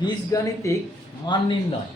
বীজগাণিতিক মান নির্ণয়।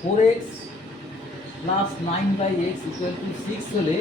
Four x plus nine by x equal to six হলে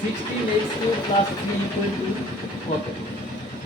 sixteen x cube plus three equal to কত?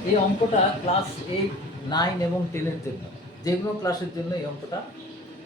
এই অঙ্কটা ক্লাস এইট নাইন এবং টেনের জন্য, যে কোনো ক্লাসের জন্য এই অঙ্কটা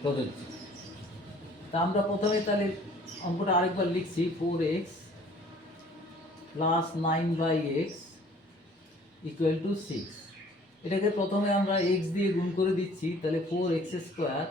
প্রযোজ্য। তা আমরা প্রথমে তাহলে অঙ্কটা আরেকবার লিখছি four x plus nine by x equal to six এটাকে প্রথমে আমরা এক্স দিয়ে গুণ করে দিচ্ছি, তাহলে four x square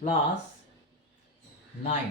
plus nine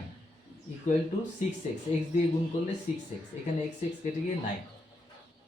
equal to six x x দিয়ে গুণ করলে সিক্স এক্স এখানে এক্স এক্স কেটে গিয়ে নাইন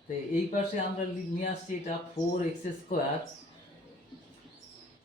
তো এই পাশে আমরা নিয়ে আসছি এটা four x square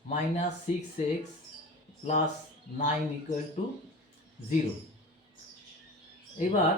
minus six x plus nine equal to zero এবার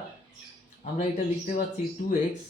আমরা এটা লিখতে পাচ্ছি two x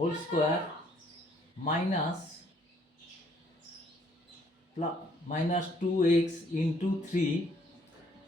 whole square minus minus two x into three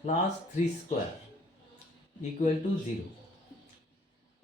plus three square equal to zero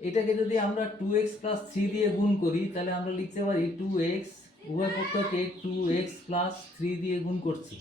এটাকে যদি আমরা টু এক্স প্লাস থ্রি দিয়ে গুণ করি, তাহলে আমরা লিখতে পারি টু এক্স উভয় পক্ষকে টু এক্স প্লাস থ্রি দিয়ে গুণ করছি।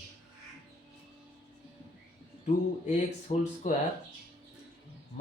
Two x whole square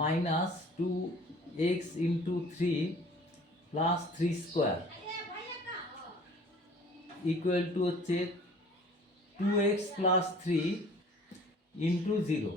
minus two x into three plus three square equal to হচ্ছে two x plus three into zero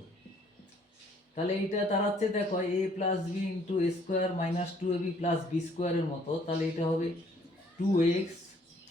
তাহলে এইটা দাঁড়াচ্ছে দেখো a plus b into a square minus two a b plus b স্কোয়ারের মতো, তাহলে এটা হবে two x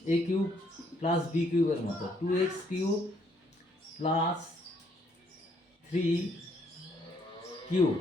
a cube plus b কিউবের মতো। Two x cube plus three cube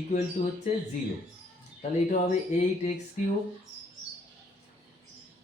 equal to হচ্ছে জিরো তাহলে এটা হবে এইট এক্স কিউব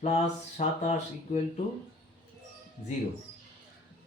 প্লাস সাতাশ ইকুয়াল টু জিরো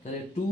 তাহলে টু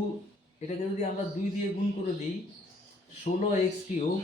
এটাকে যদি আমরা দুই দিয়ে গুণ করে দিই, ষোলো এক্স কিউব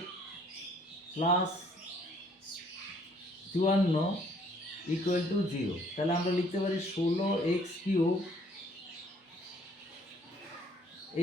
প্লাস চুয়ান্ন ইকুয়াল টু জিরো তাহলে আমরা লিখতে পারি ষোলো x cube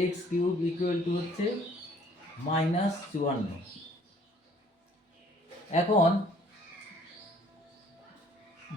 x cube equal to হচ্ছে মাইনাস চুয়ান্ন। এখন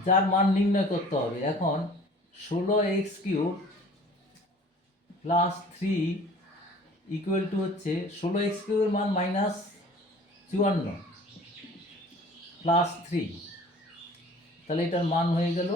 যার মান নির্ণয় করতে হবে, এখন ষোলো x cube plus three equal to হচ্ছে ষোলো এক্স কিউবের মান মাইনাস চুয়ান্ন প্লাস থ্রি তাহলে এটার মান হয়ে গেল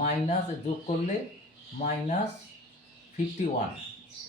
মাইনাস যোগ করলে মাইনাস ফিফটি ওয়ান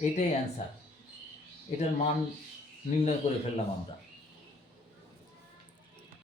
এটাই অ্যান্সার এটার মান নির্ণয় করে ফেললাম আমরা।